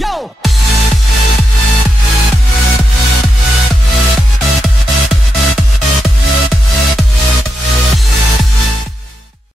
Yo!